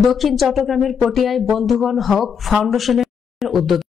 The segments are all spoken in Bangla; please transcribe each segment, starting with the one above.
দক্ষিণ চট্টগ্রামের পটিয়ায় বন্ধুগণ হক ফাউন্ডেশনের উদ্যোগ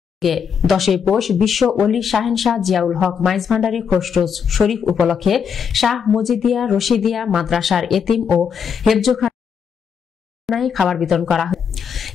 দশই পৌষ বিশ্ব অলি শাহেন শাহ জিয়াউল হক মাইজ ভান্ডারী খোস্টোজ শরীফ উপলক্ষে শাহ মজিদিয়া রশিদিয়া মাদ্রাসার এতিম ও হেফজোখানায় খাবার বিতরণ করা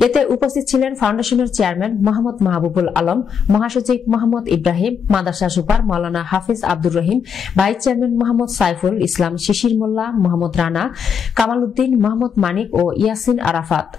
এতে উপস্থিত ছিলেন ফাউন্ডেশনের চেয়ারম্যান মোহাম্মদ মাহবুবুল আলম, মহাসচিব মোহাম্মদ ইব্রাহিম, মাদ্রাসা super Maulana Hafiz Abdur Rahim vice chairman Mohammad Saiful Islam, Shishir Molla, Mohammad Rana Kamal Uddin Mohammad Manik ও ইয়াসিন আরাফাত।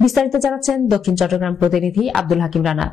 বিস্তারিত জানাচ্ছেন দক্ষিণ চট্টগ্রাম প্রতিনিধি আব্দুল হাকিম রানা।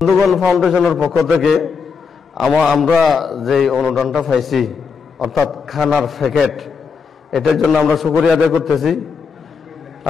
বন্ধুগণ ফাউন্ডেশনের পক্ষ থেকে আমা- আমরা যে অনুদানটা পাইছি, অর্থাৎ খানার প্যাকেট, এটার জন্য আমরা শুকরিয়া আদায় করতেছি।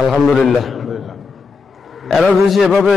আলহামদুলিল্লাহ। এরা যদি এভাবে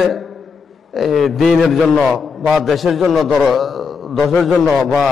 দিনের জন্য বা দেশের জন্য দেশের জন্য বা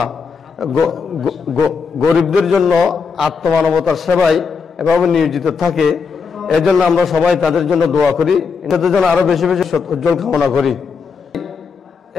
গরিবদের জন্য আত্মমানবতার সেবায় এভাবে নিয়োজিত থাকে, এজন্য আমরা সবাই তাদের জন্য দোয়া করি। এটাদের জন্য আরও বেশি বেশি উজ্জ্বল কামনা করি।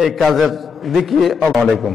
এই কাজের দিকে আলাইকুম।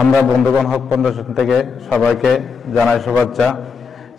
আমরা বন্ধুগণ হক ফাউন্ডেশন থেকে সবাইকে জানাই শুভেচ্ছা।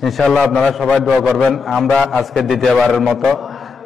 ইনশাল্লাহ আপনারা সবাই দোয়া করবেন। আমরা আজকে দ্বিতীয়বারের মতো,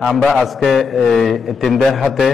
আমরা আজকে তিনদের হাতে,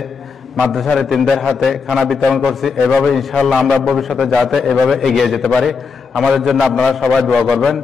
মাদ্রাসার তিনদের হাতে খানা বিতরণ করছি। এভাবে ইনশাল্লাহ আমরা ভবিষ্যতে যাতে এভাবে এগিয়ে যেতে পারি। আমাদের জন্য আপনারা সবাই দোয়া করবেন।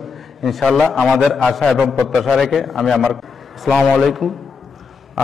ইনশাল্লাহ আমাদের আশা এবং প্রত্যাশা রেখে আমি আমার আসসালামু আলাইকুম।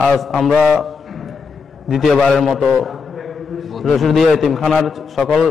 আজ আমরা দ্বিতীয়বারের মতো রসুরদিয়া এতিমখানার সকল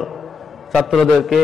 ছাত্রদেরকে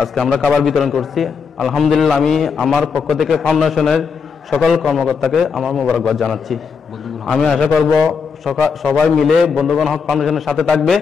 আজকে আমরা খাবার বিতরণ করছি। আলহামদুলিল্লাহ আমি আমার পক্ষ থেকে ফাউন্ডেশনের সকল কর্মকর্তাকে আমার মোবারকবাদ জানাচ্ছি। আমি আশা করব সবাই মিলে বন্ধুগণ হক ফাউন্ডেশনের সাথে থাকবে।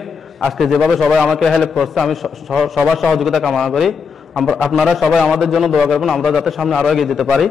আজকে যেভাবে সবাই আমাকে হেল্প করছে আমি সবার সহযোগিতা কামনা করি। আপনারা সবাই আমাদের জন্য দোয়া করবেন আমরা যাতে সামনে আরও এগিয়ে যেতে পারি।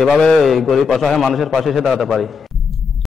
এভাবে গরিব অসহায় মানুষের পাশে এসে দাঁড়াতে পারি।